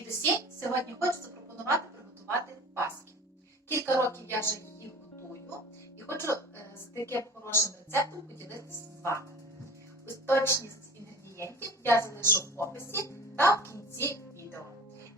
Привіт усім! Сьогодні хочу запропонувати приготувати паски. Кілька років я вже її готую і хочу е, з таким хорошим рецептом поділитися з вами. Ось Точність інгредієнтів я залишу в описі та в кінці відео.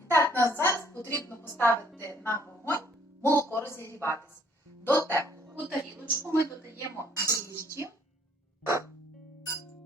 І так, нас зараз потрібно поставити на вогонь молоко розігріватись до теплого. У тарілочку ми додаємо дріжджі.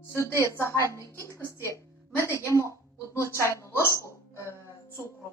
Сюди загальної кількості ми даємо одну чайну ложку цукру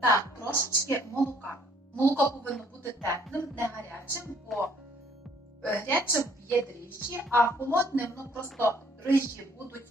та трошечки молока. Молоко повинно бути теплим, не гарячим, бо е, гаряче б'є дріжджі, а холодне воно просто дріжджі будуть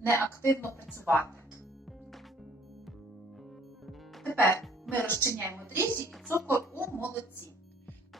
неактивно працювати. Тепер ми розчиняємо дріжджі і цукор у молоці.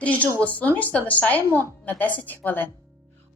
Дріжджову суміш залишаємо на 10 хвилин.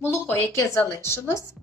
Молоко, яке залишилось,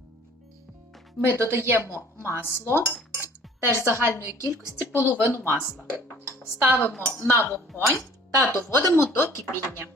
ми додаємо масло, теж загальної кількості половину масла. Ставимо на вогонь та доводимо до кипіння.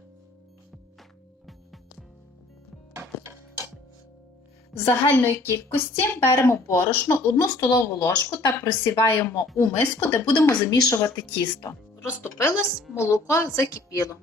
З загальної кількості беремо борошно, 1 столову ложку та просіваємо у миску, де будемо замішувати тісто. Розтопилось, молоко закипіло.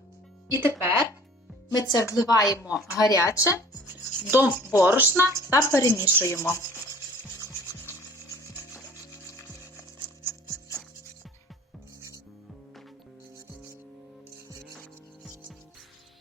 І тепер ми це вливаємо гаряче до борошна та перемішуємо.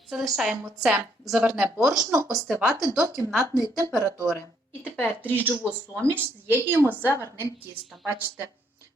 Залишаємо це заварне борошно остивати до кімнатної температури. І тепер дріжджову суміш з'єднуємо з заварним тістом. Бачите,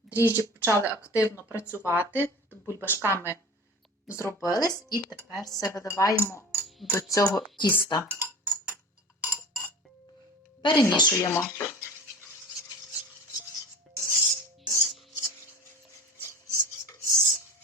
дріжджі почали активно працювати, бульбашками зробились, і тепер все виливаємо до цього тіста. Перемішуємо.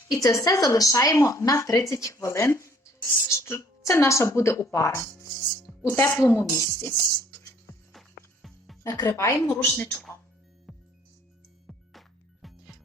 І це все залишаємо на 30 хвилин. Це наша буде опара у теплому місці. Накриваємо рушничком.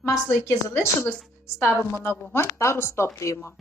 Масло, яке залишилось, ставимо на вогонь та розтоплюємо.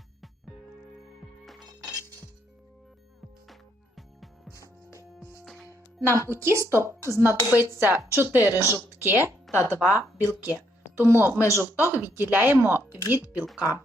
Нам у тісто знадобиться 4 жовтки та 2 білки. Тому ми жовток відділяємо від білка.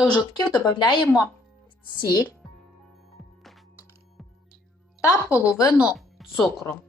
До жовтків додаємо сіль та половину цукру.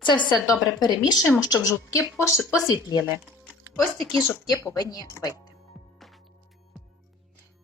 Це все добре перемішуємо, щоб жовтки посвітліли. Ось такі жовтки повинні вийти.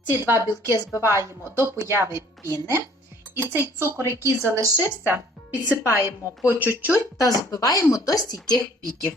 Ці два білки збиваємо до появи піни. І цей цукор, який залишився, підсипаємо по чуть-чуть та збиваємо до стійких піків.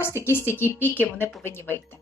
Ось такі стійкі піки вони повинні вийти.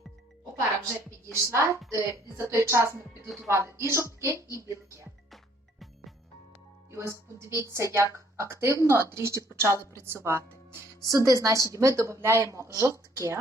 Опара вже підійшла, е, за той час ми підготували і жовтки, і білки. І ось подивіться, як активно дріжджі почали працювати. Сюди, значить, ми додаємо жовтки.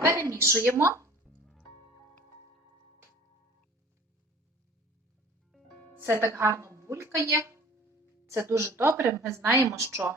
Перемішуємо. Все так гарно булькає. Це дуже добре. Ми знаємо, що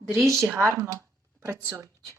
дріжджі гарно працюють.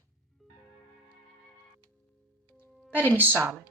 Перемішали.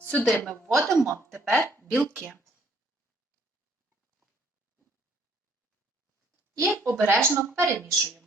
Сюди ми вводимо тепер білки. І обережно перемішуємо.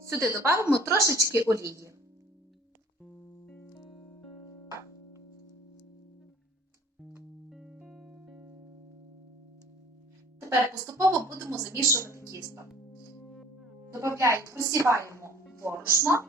Сюди додамо трошечки олії. Тепер поступово будемо замішувати тісто. Додаємо, просіваємо борошно.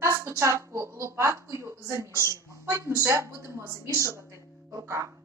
Та спочатку лопаткою замішуємо, потім вже будемо замішувати руками.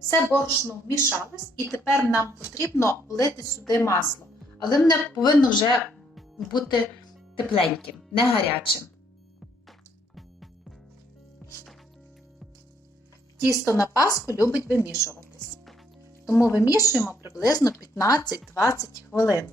Все борошно вмішалось, і тепер нам потрібно влити сюди масло. Але воно повинно вже бути тепленьким, не гарячим. Тісто на паску любить вимішуватись. Тому вимішуємо приблизно 15-20 хвилин.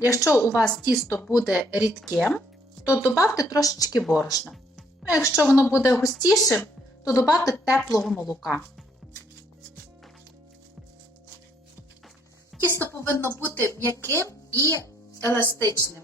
Якщо у вас тісто буде рідким, то додавте трошечки борошна. А якщо воно буде густішим, то додавте теплого молока. Тісто повинно бути м'яким і еластичним,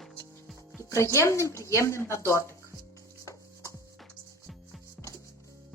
і приємним, приємним на дотик.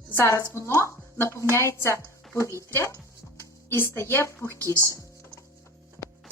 Зараз воно наповняється повітрям і стає пухкішим.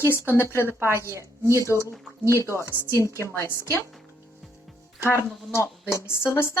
Тісто не прилипає ні до рук, ні до стінки миски. Гарно воно вимістилося.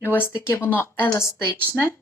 І ось таке воно еластичне,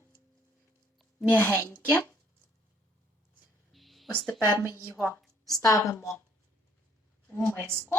м'ягеньке. Ось тепер ми його ставимо в миску,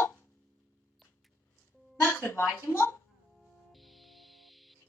накриваємо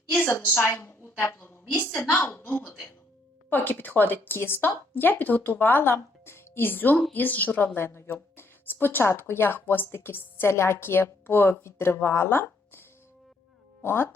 і залишаємо у теплому місці на одну годину. Поки підходить тісто, я підготувала ізюм із журавлиною. Спочатку я хвостики всілякі повідривала. От.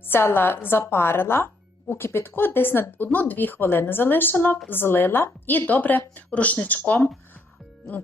Взяла, запарила у кипятку десь на 1-2 хвилини залишила, злила і добре рушничком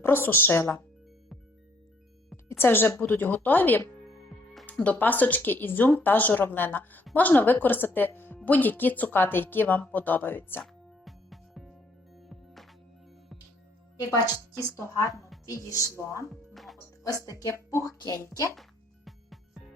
просушила. І це вже будуть готові до пасочки ізюм та журавлина. Можна використати будь-які цукати, які вам подобаються. Як бачите, тісто гарно підійшло. Ось таке пухкеньке.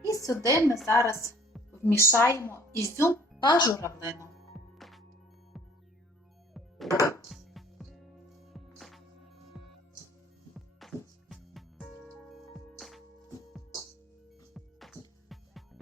І сюди ми зараз вмішаємо ізюм та журавлину.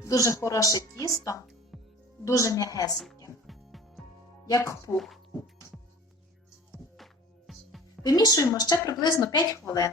Дуже хороше тісто, дуже м'ягесеньке, як пух. Вимішуємо ще приблизно 5 хвилин.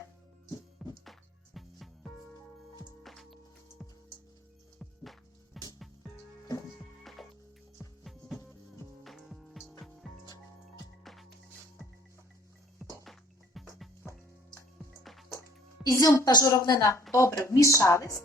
Ізюм та журавлина добре вмішались,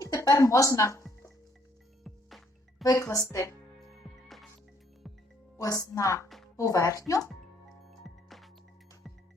і тепер можна викласти ось на поверхню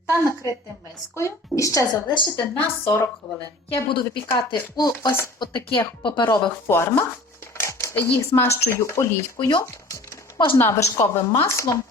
та накрити мискою і ще залишити на 40 хвилин. Я буду випікати у ось таких паперових формах. Їх змащую олійкою, можна вершковим маслом.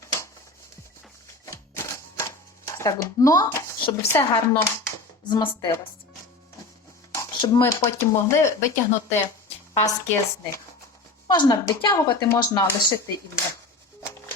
Так, дно, щоб все гарно змастилось. Щоб ми потім могли витягнути паски з них. Можна витягувати, можна лишити і в них.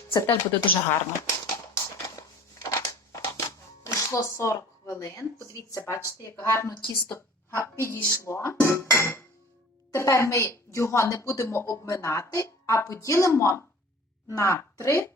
Це теж буде дуже гарно. Пройшло 40 хвилин. Подивіться, бачите, як гарно тісто підійшло. Тепер ми його не будемо обминати, а поділимо на три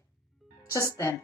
частини.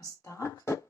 Ось так.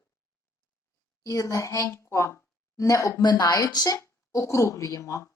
І легенько, не обминаючи, округлюємо.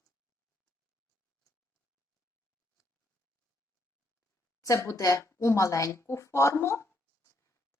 Це буде у маленьку форму.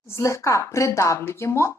Злегка придавлюємо.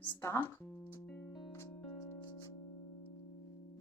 Ось так.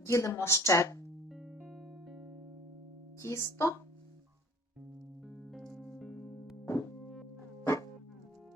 Ділимо ще тісто.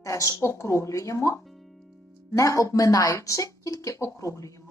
Теж округлюємо, не обминаючи, тільки округлюємо.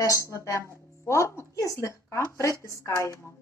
Теж кладемо у форму і злегка притискаємо.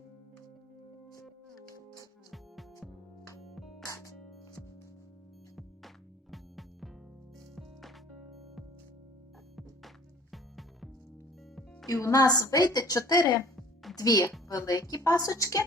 І у нас вийде 4 дві великі пасочки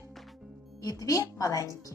і дві маленькі.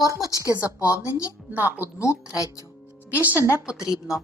Формочки заповнені на одну третю. Більше не потрібно.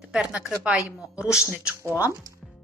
Тепер накриваємо рушничком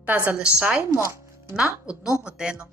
та залишаємо на одну годину.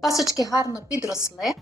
Пасочки гарно підросли.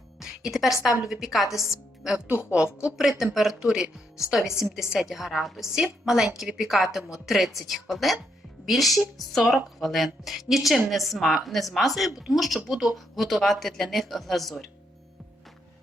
І тепер ставлю випікати в духовку при температурі 180 градусів. Маленькі випікатиму 30 хвилин, більші 40 хвилин. Нічим не, зма... не змазую, тому що буду готувати для них глазурь.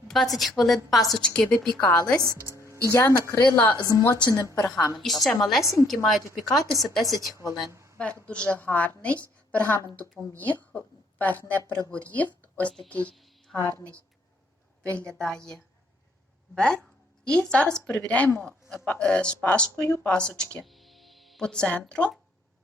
20 хвилин пасочки випікались, і я накрила змоченим пергаментом. І ще малесенькі мають випікатися 10 хвилин. Верх дуже гарний, пергамент допоміг, верх не пригорів. Ось такий гарний виглядає верх. І зараз перевіряємо шпажкою пасочки по центру.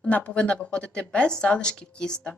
Вона повинна виходити без залишків тіста.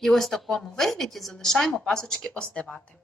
І ось в такому вигляді залишаємо пасочки остивати.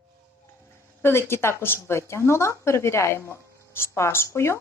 Великі також витягнула, перевіряємо шпажкою.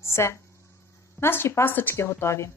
Все. Наші пасочки готові.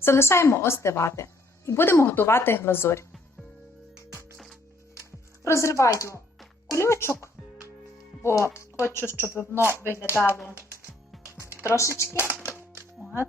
Залишаємо остивати. І будемо готувати глазурь. Розриваю кульочок, бо хочу, щоб воно виглядало трошечки. От.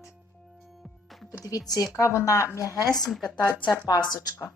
Подивіться, яка вона м'ягесенька та ця пасочка.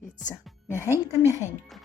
Дивіться, м'ягенька-м'ягенька,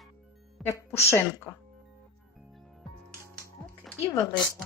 як пушинка. Так, і велику.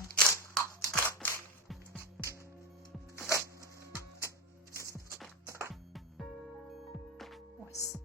Ось.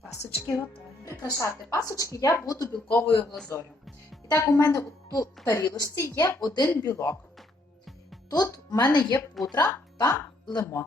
Пасочки готові. Прикрашати пасочки я буду білковою глазурю. І так, у мене у тарілочці є один білок. Тут у мене є пудра та лимон.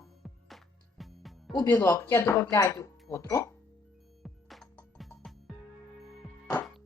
У білок я додаю пудру.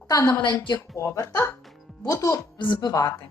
Та на маленьких обертах буду взбивати.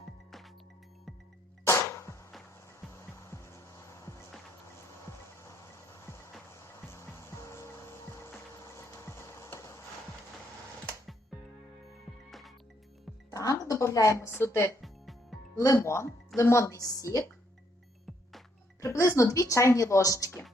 Додаємо сюди лимон, лимонний сік, приблизно 2 чайні ложечки.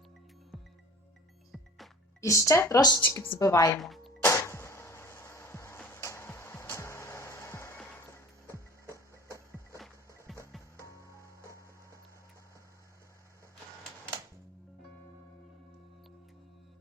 І ще трошечки взбиваємо.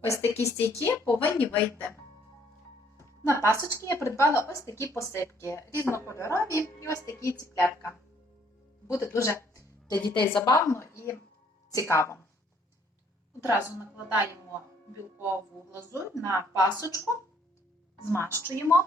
Ось такі стійки повинні вийти. Пасочки я придбала ось такі посипки, різнокольорові і ось такі ціплятка. Буде дуже для дітей забавно і цікаво. Одразу накладаємо білкову глазурь на пасочку, змащуємо.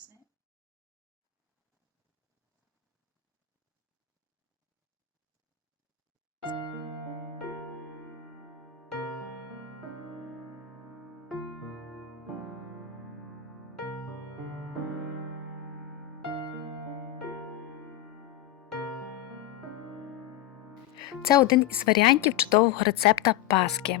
Це один із варіантів чудового рецепта паски.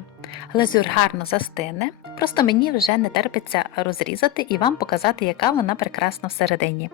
Глазур гарно застине, просто мені вже не терпиться розрізати і вам показати, яка вона прекрасна всередині.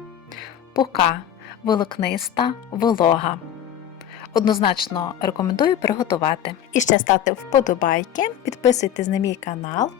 Пука, волокниста, волога. Однозначно рекомендую приготувати. І ще ставте вподобайки, підписуйтесь на мій канал.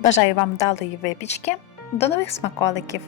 Бажаю вам вдалої випічки. До нових смаколиків!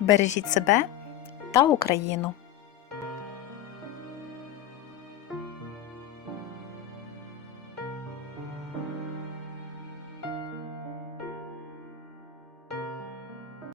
Бережіть себе та Україну!